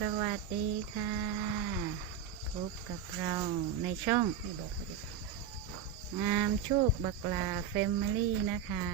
สวัสดีค่ะ พบกับเราในช่องงามโชคบักลาเฟมิลี่นะคะ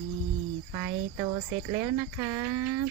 นี่ไฟโตเสร็จแล้วนะครับ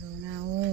ดูนะโอ้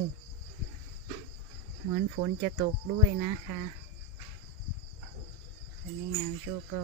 เหมือนฝนจะตกด้วยนะคะนนี้งามโชคก็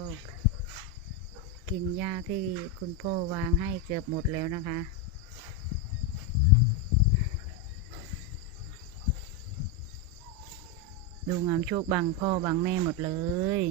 กินหญ้าที่คุณพ่อวางให้เกือบหมดแล้วนะคะ ดูงามโชคบังพ่อบังแม่หมดเลย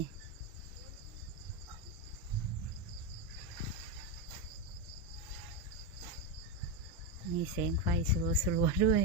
มีแสงไฟสลัวๆด้วย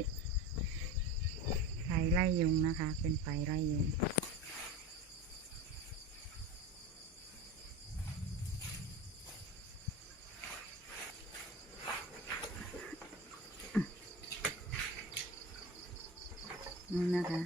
ไฟไล่ยุงนะคะ เป็นไฟไล่ยุง นั่นนะคะ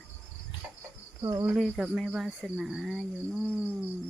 พ่อโอเล่กับแม่วาสนาอยู่นู่น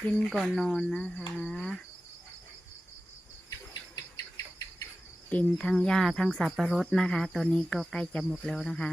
กินก่อนนอนนะคะ กินทั้งหญ้าทั้งสับปะรดนะคะ ตอนนี้ก็ใกล้จะหมดแล้วนะคะ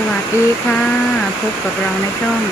สวัสดีค่ะ พบกับเราในช่อง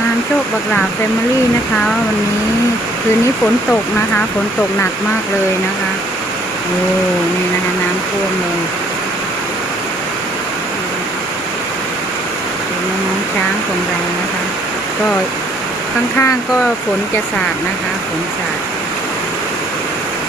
งานโชคบักหลาแฟมิลี่นะคะ วันนี้คืนนี้ฝนตกนะคะ ฝนตกหนักมากเลยนะคะ โอ้นี่นะคะน้ำท่วมเลยเป็นน้องช้างของเรานะคะ ก็ข้างๆก็ฝนจะสาดนะคะ ฝนสาด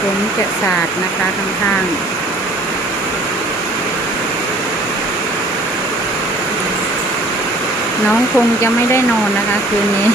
ฝนจะสาดนะคะข้างๆ น้องคงจะไม่ได้นอนนะคะ คืนนี้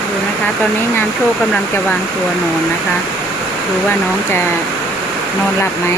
ดูนะคะ ตอนนี้งานโชคกำลังจะวางตัวนอนนะคะดูว่าน้องจะนอนหลับไหม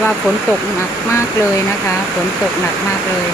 ว่าฝนตกหนักมากเลยนะคะฝนตกหนักมากเลย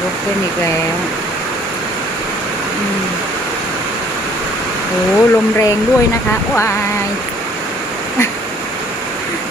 ลุกขึ้นอีกแล้ว อืม โอ้ลมแรงด้วยนะคะว้าย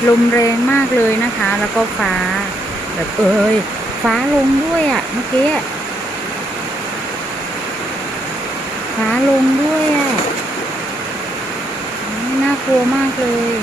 ลมแรงมากเลยนะคะ แล้วก็ฟ้า แบบเอ้ยฟ้าลงด้วยอะ่ะเมื่อกี้ฟ้าลงด้วยอะ่ะน่ากลัวมากเลย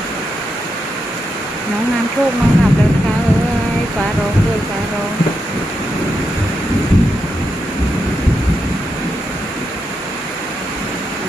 น้องน้ำโชคน้องหลับแล้วนะคะเอ้ยฟ้าร้องด้วยฟ้าร้อง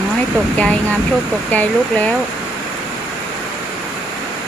น้อยตกใจงามโชคตกใจลุกแล้ว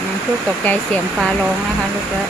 งามโชคตกใจเสียงฟ้าร้องนะคะลุกแล้ว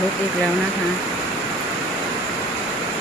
ลุกอีกแล้วนะคะ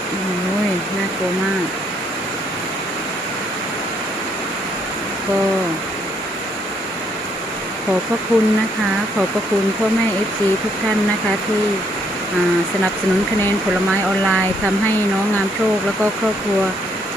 โอ้ยน่ากลัวมากก็ อบพระคุณนะคะ ขอบพระคุณพ่อแม่เอฟซีทุกท่านนะคะ ที่สนับสนุนคะแนนผลไม้ออนไลน์ทำให้น้องงามโชค แล้วก็ครอบครัว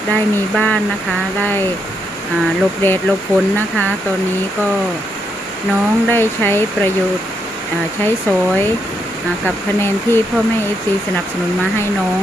ได้มีบ้านนะคะ ได้หลบแดดหลบฝนนะคะ ตอนนี้ก็น้องได้ใช้ประโยชน์ใช้สอยอกับคะแนนที่พ่อแม่เอฟซีสนับสนุนมาให้น้อง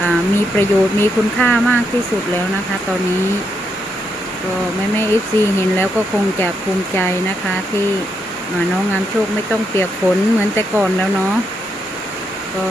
อมีประโยชน์มีคุณค่ามากที่สุดแล้วนะคะ ตอนนี้ ก็แม่แม่เอฟซีเห็นแล้วก็คงจะภูมิใจนะคะที่น้องงามโชคไม่ต้องเปียกฝนเหมือนแต่ก่อนแล้วเนาะก็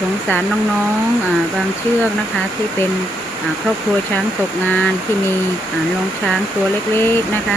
สงสารน้องๆบางเชือกนะคะ ที่เป็นครอบครัวช้างตกงานที่มีลองช้างตัวเล็กๆนะคะ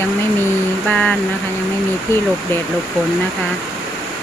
ยังไม่มีบ้านนะคะ ยังไม่มีที่หลบแดดหลบฝนนะคะ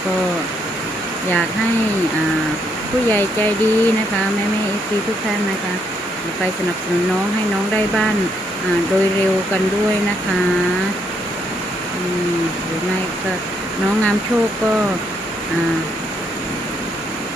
ก็อยากให้อ่า ผู้ใหญ่ใจดีนะคะ แม่แม่เอฟซีทุกท่านนะคะ ไปสนับสนุนน้องให้น้องได้บ้านโดยเร็วกันด้วยนะคะหรือไม่ก็น้องงามโชคก็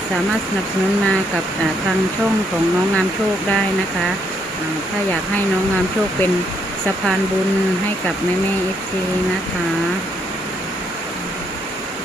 สามารถสนับสนุนมากับทางช่องของน้องงามโชคได้นะคะถ้าอยากให้น้องงามโชคเป็นสะพานบุญให้กับแม่แม่เอฟซีนะคะ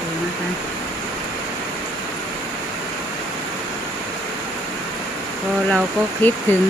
ดูนะคะ ก็เราก็คิดถึง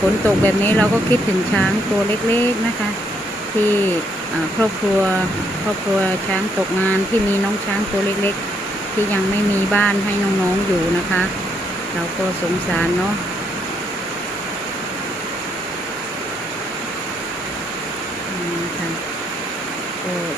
ฝนตกแบบนี้เราก็คิดถึงช้างตัวเล็กๆนะคะ ที่ครอบครัวครอบครัวช้างตกงานที่มีน้องช้างตัวเล็กๆ ที่ยังไม่มีบ้านให้น้องๆอยู่นะคะ เราก็สงสารเนาะ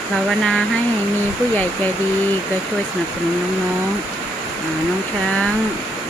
ภาวนาให้มีผู้ใหญ่ใจดีก็ช่วยสนับสนุนน้องๆอน้องช้าง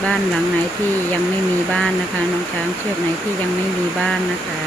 บ้านหลังไหนที่ยังไม่มีบ้านนะคะ น้องช้างเชือกไหนที่ยังไม่มีบ้านนะคะ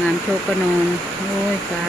งามโชคก็นอนโอ้ยฟ้า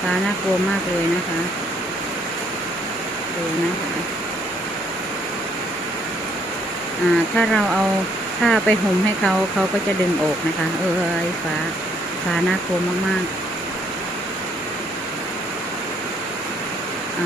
ฟ้าน่ากลัวมากเลยนะคะดูนะคะอ่าถ้าเราเอาผ้าไปห่มให้เขาเขาก็จะดึงออกนะคะ เออไอ้ฟ้า ฟ้าน่ากลัวมากๆอ่า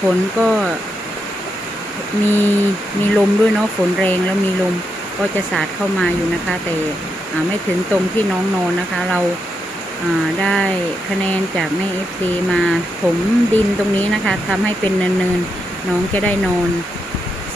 ฝนก็ มีมีลมด้วยเนาะฝนแรงแล้วมีลมก็จะสาดเข้ามาอยู่นะคะ แต่ไม่ถึงตรงที่น้องนอนนะคะ เราอ่าได้คะแนนจากแม่เอฟซีมาถมดินตรงนี้นะคะทำให้เป็นเนินๆน้องจะได้นอน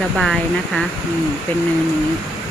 สบายนะคะนี่เป็นเนินนี้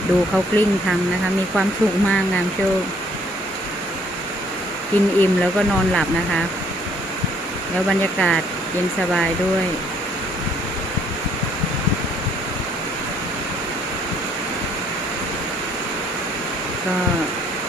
ดูเขากลิ้งทำนะคะ มีความสุขมากงามโชคกินอิ่มแล้วก็นอนหลับนะคะ แล้วบรรยากาศเย็นสบายด้วย ก็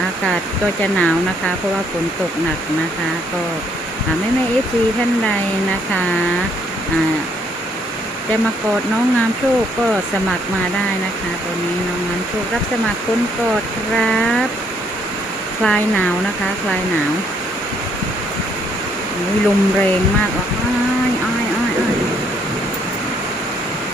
อากาศก็จะหนาวนะคะ เพราะว่าฝนตกหนักนะคะ ก็แม่แม่เอฟซีท่านใดนะคะจะมากอดน้องงามโชคก็สมัครมาได้นะคะ ตอนนี้น้องงามโชครับสมัครคนกอดครับ คลายหนาวนะคะ คลายหนาวลมแรงมากอะอ้ายอ้ายอ้ายอ้าย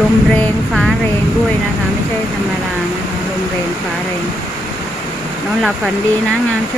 ลมแรงฟ้าแรงด้วยนะคะ ไม่ใช่ธรรมดานะคะ ลมแรงฟ้าแรงนอนหลับฝันดีนะงามโช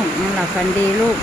คนอนหลับฝันดีลูก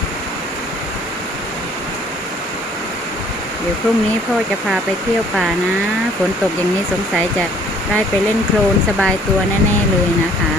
เดี๋ยวพรุ่งนี้พ่อจะพาไปเที่ยวป่านะฝนตกอย่างนี้สงสัยจะได้ไปเล่นโคลนสบายตัวแน่ๆเลยนะคะ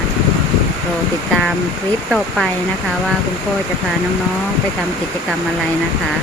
รอติดตามคลิปต่อไปนะคะ ว่าคุณพ่อจะพาน้องๆไปทำกิจกรรมอะไรนะคะ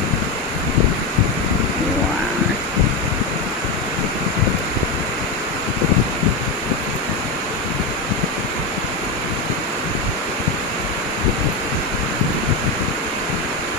ว้าว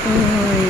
เอ้ย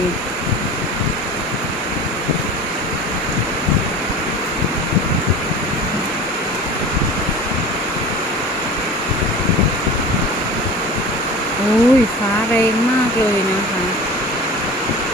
โอ้ยฟ้าแรงมากเลยนะคะ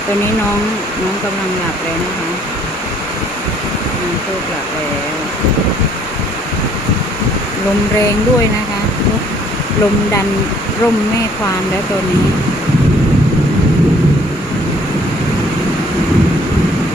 ตอนนี้น้องน้องกำลังหลับแล้วนะคะน้องโชคหลับแล้วลมแรงด้วยนะคะลมดันร่มแม่ควานแล้วตัวนี้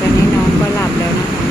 ตอนนี้น้องก็หลับแล้วนะคะ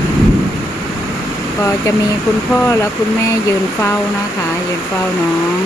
ก็จะมีคุณพ่อและคุณแม่ยืนเฝ้านะคะยืนเฝ้าน้อง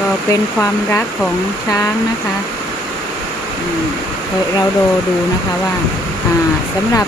ก็เป็นความรักของช้างนะคะเราดูดูนะคะว่าสำหรับ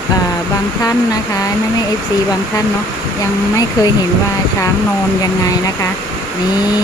บางท่านนะคะแม่แม่เอฟซีบางท่านเนาะยังไม่เคยเห็นว่าช้างนอนยังไงนะคะ นี่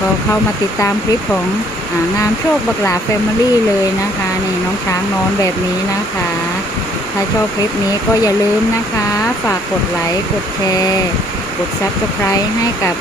ก็เข้ามาติดตามคลิปขององามโชคบักหลาแฟมิลี่เลยนะคะนี่น้องช้างนอนแบบนี้นะคะ ถ้าชอบคลิปนี้ก็อย่าลืมนะคะ ฝากกดไลค์กดแชร์ กดซับสไครต์ให้กับ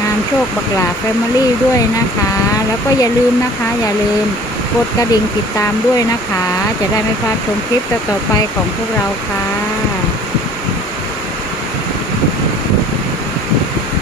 งามโชคบักหลาแฟมิลี่ด้วยนะคะ แล้วก็อย่าลืมนะคะ อย่าลืมกดกระดิ่งติดตามด้วยนะคะ จะได้ไม่พลาดชมคลิปต่อไปของพวกเราค่ะ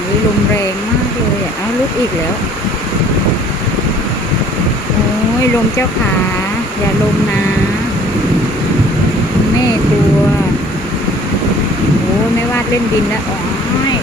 อุ้ยลมแรงมากเลยเอาลุกอีกแล้วโอ้ยลมเจ้าขา อย่าลมนะแม่กลัวโอ้ไม่วาดเล่นดินแล้วอ๋อย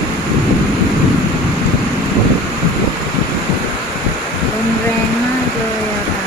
ล มแรงมากเลยอะค่ะ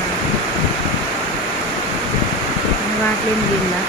ไม่วาดเล่นดินแล้ว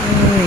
เอ้ย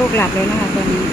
ลูกหลับเลยนะคะตอนนี้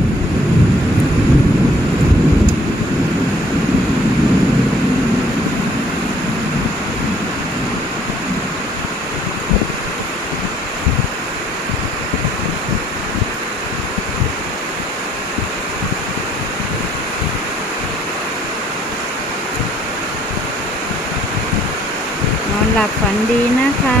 ดีนะคะ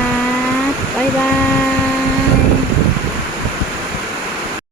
บ๊ายบาย